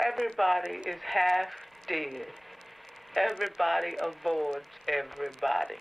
Everybody is half dead. Everybody avoids everybody.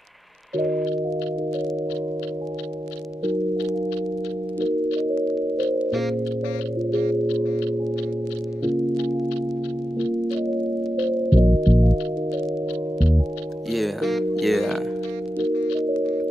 Yeah, yeah.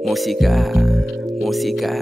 Musika, musika.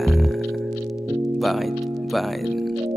Bakit, bakit?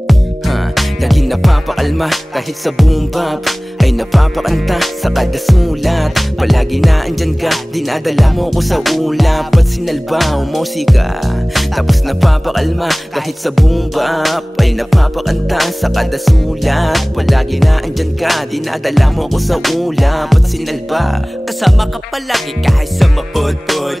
Ha, laging napapakalma kahit sa boom bap ay napapakanta sa kada sulat. Palagi na andyan ka, dinadala mo ko sa ulap. At sinalbaw mo sika Tapos napapakalma kahit sa boom bap Ay napapakanta sa kada sulat. Palagi na andyan ka, dinadala mo ko sa ulap. At sinalba. Kasama ka palagi kahit sa mapodpod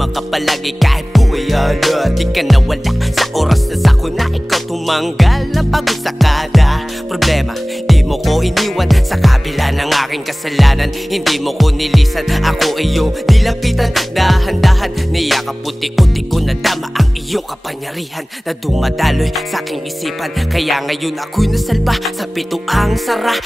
Kasama ka palagi kahit buhay alot Di ka nawala sa oras na sako na ikaw tumanggal. Na pagod sa kada Problema, di mo ko iniwan. Sa kabila ng aking kasalanan Hindi mo ko nilisan, ako ay iyong nilapitan Dahan-dahan, niyakap. Puti-uti ko nadama ang iyong kapangyarihan Na dumadaloy sa aking isipan. Kaya ngayon ako'y nasalba sa pituang sara.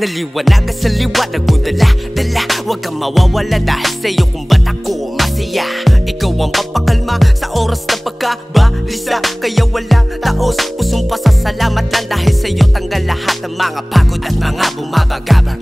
Naliwanagan sa liwanag mo dala-dala. Huwag kang mawawala dahil sa iyo kung ba't ako masaya Ikaw ang papakalma sa oras na pagkabalisa. Kaya walang taos, pusong pasasalamat lang Dahil sa iyo tanggal lahat ng mga pagod at mga bumabagabag.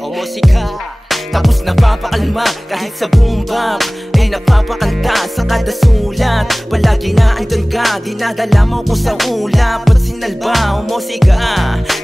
O musika Tapos napapakalma kahit sa boom bap Ay napapakanta sa kada sulat. Palagi na andun ka, dinadala mo ko sa ulap. At sinalba, umusika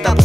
Tapos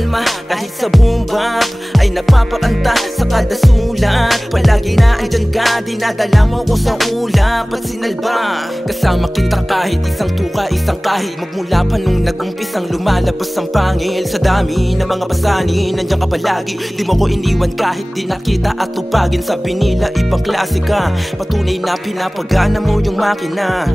napapakalma kahit sa boom bap Ay napapakanta sa kada sulat. Palagi na andyan ka, dinadala mo ko sa ulap At sinalba. Kasama kita kahit isang tuka, isang kahit. Magmula pa nung nag-umpisang lumalabas ang pangil. Sa dami ng mga pasanin, nandiyan ka palagi. Di mo ko iniwan kahit di nakita at tupagin. Sabi nila ibang klase ka. Patunay na pinapagana mo yung makina.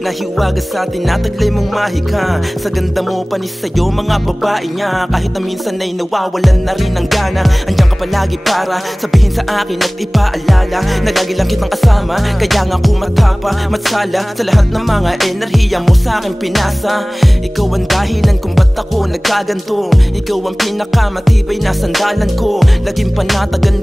Nahiwaga sa tinataglay mong mahika. Sa ganda mo panis sa'yo mga babae niya. Kahit na minsan ay nawawalan na rin ang gana. Andiyan ka palagi para sabihin sa akin at ipaalala Na lagi lang kitang kasama Kaya nga kumatapa matsala Sa lahat ng mga enerhiya mo sa akin pinasa. Ikaw ang dahilan kung ba't ako nagkaganto. Ikaw ang pinakamatibay na sandalan ko. Laging panatag ang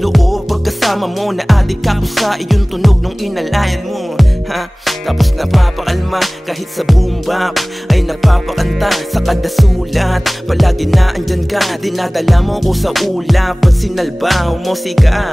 loob Pagkasama mo na adik ako sa iyong tunog nung inalayan mo ha? Tapos napapakalma kahit sa boom bap Ay napapakanta sa kada sulat Palagi na andyan ka, dinadala mo ko sa ulap. At sinalba, umusika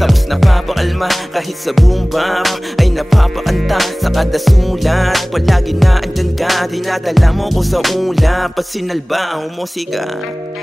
Tapos napapakalma kahit sa boom bap Ay napapakanta sa kada sulat Palagi na andyan ka, dinadala mo ko sa ulap. At sinalba, umusika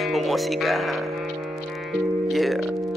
Umusika Yeah